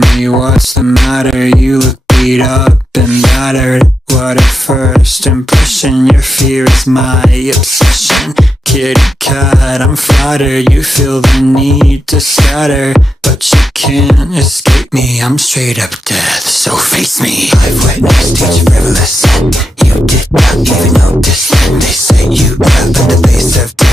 me what's the matter? You look beat up and battered. What a first impression Your fear is my obsession. Kitty cat, I'm flattered You feel the need to scatter. But you can't escape me I'm straight up death, so face me. I've witnessed each frivolous set You did not even notice. Then They say you rap in the base